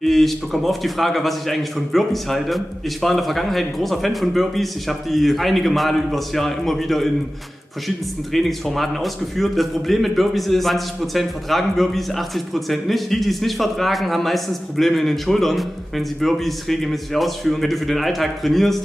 Ich bekomme oft die Frage, was ich eigentlich von Burpees halte. Ich war in der Vergangenheit ein großer Fan von Burpees. Ich habe die einige Male übers Jahr immer wieder in verschiedensten Trainingsformaten ausgeführt. Das Problem mit Burpees ist, 20% vertragen Burpees, 80% nicht. Die, die es nicht vertragen, haben meistens Probleme in den Schultern, wenn sie Burpees regelmäßig ausführen. Wenn du für den Alltag trainierst,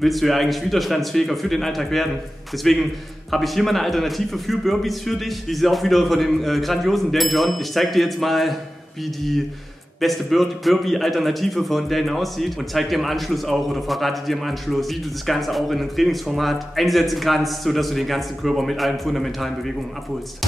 willst du ja eigentlich widerstandsfähiger für den Alltag werden. Deswegen habe ich hier mal eine Alternative für Burpees für dich. Die ist auch wieder von dem äh, grandiosen Dan John. Ich zeige dir jetzt mal, wie die beste Burpee-Alternative von Dan aussieht und zeige dir im Anschluss auch oder verrate dir im Anschluss, wie du das Ganze auch in ein Trainingsformat einsetzen kannst, sodass du den ganzen Körper mit allen fundamentalen Bewegungen abholst.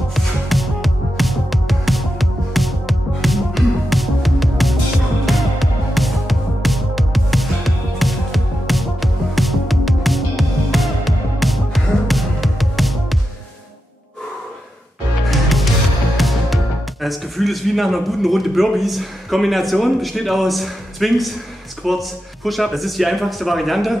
Das Gefühl ist wie nach einer guten Runde Burpees. Kombination besteht aus Swings, Squats, Push-Up. Das ist die einfachste Variante.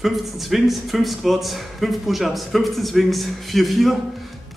15 Swings, 5 Squats, 5 Push-Ups, 15 Swings, 4-4,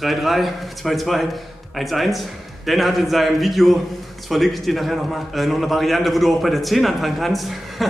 3-3, 2-2, 1-1. Dan hat in seinem Video, das verlinke ich dir nachher nochmal, äh, noch eine Variante, wo du auch bei der 10 anfangen kannst.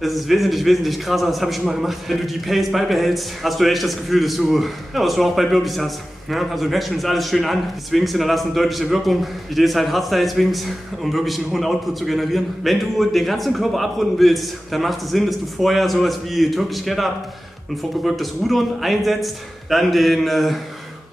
Das ist wesentlich, wesentlich krasser, das habe ich schon mal gemacht. Wenn du die Pace beibehältst, hast du echt das Gefühl, dass du, ja, was du auch bei Burpees hast. Ja, also du merkst schon, ist alles schön an. Die Swings hinterlassen deutliche Wirkung. Die Idee ist halt Hardstyle-Swings, um wirklich einen hohen Output zu generieren. Wenn du den ganzen Körper abrunden willst, dann macht es Sinn, dass du vorher sowas wie Turkish Get-Up und vorgebeugtes Rudern einsetzt, dann den äh,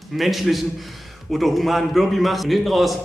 menschlichen oder humanen Burpee machst und hinten raus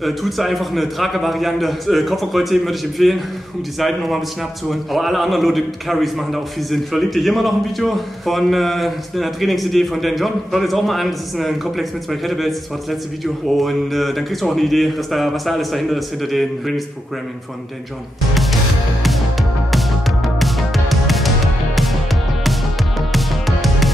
äh, tust du einfach eine Trage-Variante. Äh, Kopfverkreuzheben würde ich empfehlen, um die Seiten nochmal ein bisschen abzuholen. Aber alle anderen Loaded Carries machen da auch viel Sinn. Ich verlinke dir hier mal noch ein Video von äh, einer Trainingsidee von Dan John. Schau jetzt auch mal an, das ist ein Komplex mit zwei Kettlebells, das war das letzte Video. Und äh, dann kriegst du auch eine Idee, dass da, was da alles dahinter ist, hinter dem Trainingsprogramming von Dan John.